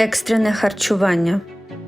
Екстрене харчування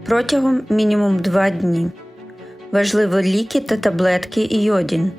протягом мінімум 2 дні. Важливо ліки та таблетки і йодін.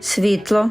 Світло.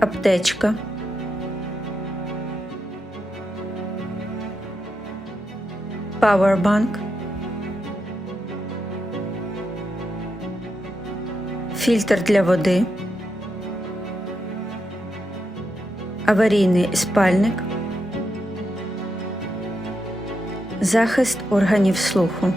Аптечка. Пауербанк. Фільтр для води. Аварійний спальник. Захист органів слуху.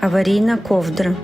Аварійна ковдра.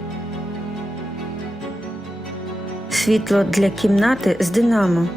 Світло для кімнати з динамо.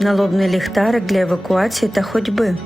Налобний ліхтарик для евакуації та ходьби.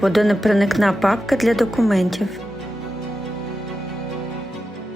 Водонепроникна папка для документів.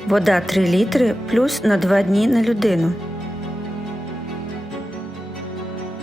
Вода 3 літри плюс на 2 дні на людину.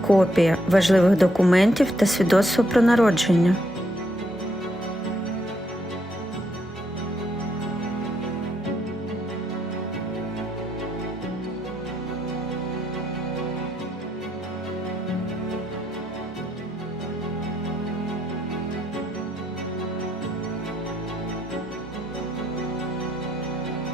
Копія важливих документів та свідоцтво про народження.